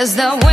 Cause the way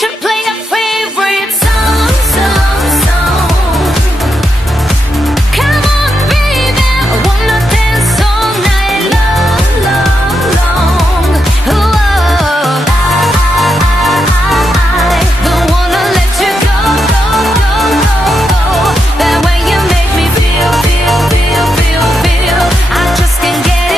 won't